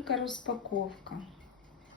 велика розпаковка.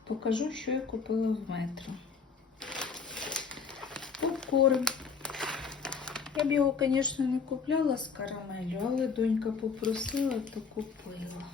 Покажу, що я купила в метро. Попкорн. Я б його, звісно, не купляла з карамелью, але донька попросила, то купила.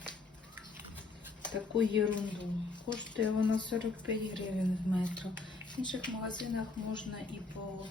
Таку ерунду. Коштує вона 45 гривень в метро. В інших магазинах можна і по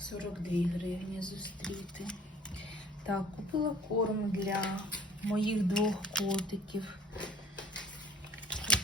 42 гривні зустріти. Так, купила корм для моїх двох котиків.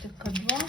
Котика два.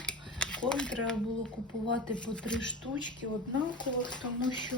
Корм треба було купувати по три штучки однакових, тому що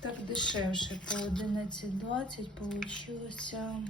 так дешевше. По 11,20 вийшло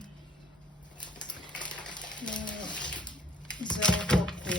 за упаковку.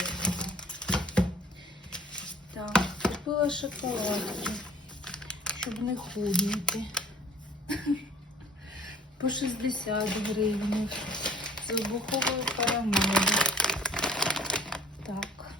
Так, купила шоколадки, щоб не худнути. По 60 гривень. З вибуховою карамелью. Так.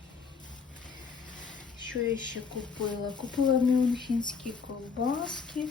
Що я ще купила? Купила мюнхенські ковбаски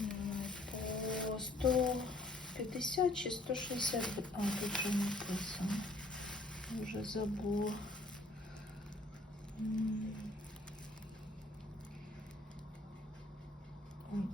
м, по 150 чи 160. А, тут вже написано. Вже забула.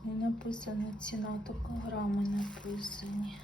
Не написана ціна, тільки грами написані.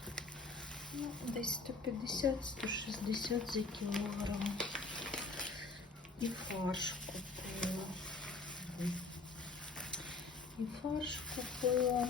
Ну, десь 150-160 за кілограм. І фарш купила. І фарш купила.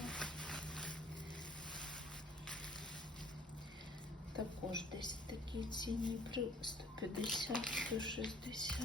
Також десь такі ціні при 150-160.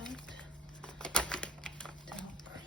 Так.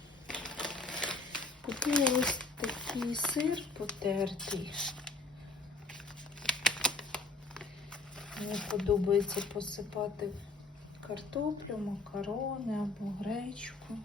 Купила ось такий сир потертий. Мені подобається посипати картоплю, макарони або гречку.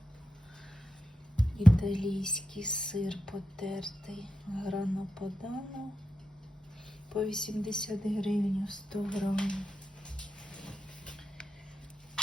Італійський сир потертий, грано подано по 80 гривень 100 грамів.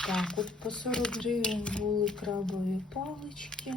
Так, от по 40 гривень були крабові палички.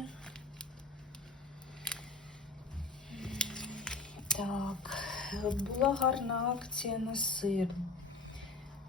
Так, була гарна акція на сир.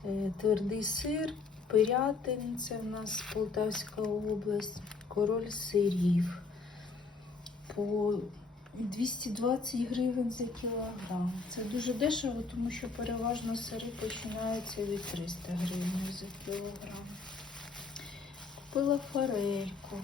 Е, Твердий сир, Пирятин, це в нас Полтавська область, король сирів. По 220 гривень за кілограм. Це дуже дешево, тому що переважно сири починаються від 300 гривень за кілограм. Купила форельку.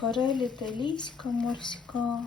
Форель італійська морська.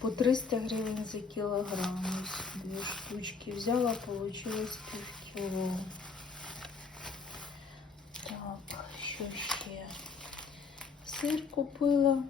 По 300 гривень за кілограм. Ось дві штучки взяла, получилось пів кіло. Так, що ще? Сир купила.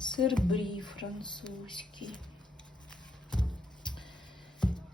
Сир брі французький.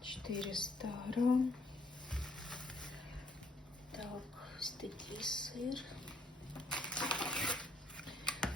400 грам. Так, ось такий сир.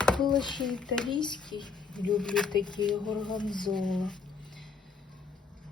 Купила ще італійський. Люблю такі горгонзола.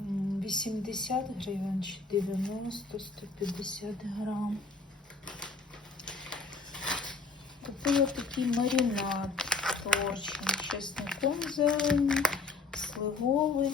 80 гривень чи 90, 150 грам. Купила такий маринад торчин чесником зелений, сливовий.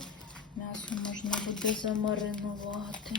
М'ясо можна буде замаринувати.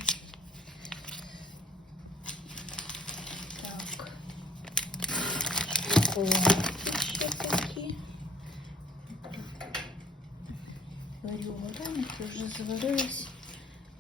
Так. Шоколадки ще такі. Варю вареники, вже зварились.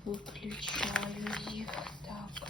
Виключаю їх. Так.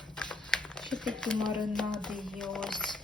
Ще такі маринади є ось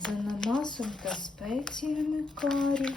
з ананасом та спеціями карі.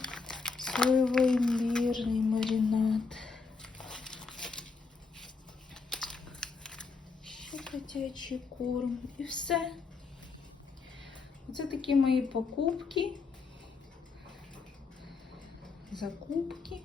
Соєво-імбірний маринад. Ще котячий корм. І все. Оце такі мої покупки. Закупки.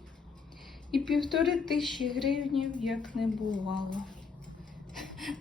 І півтори тисячі гривень, як не бувало.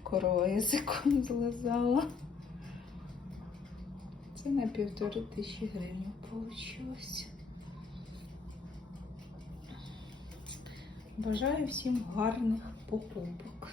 Корова язиком злизала. Це на півтори тисячі гривень вийшло. Бажаю всім гарних покупок.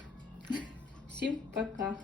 Всім пока!